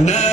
No.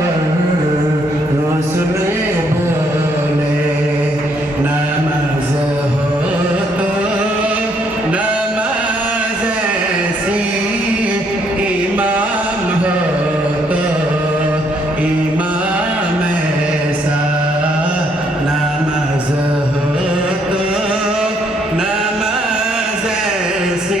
से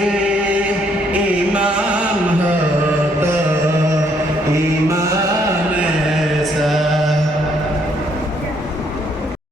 इमाम होता इमाम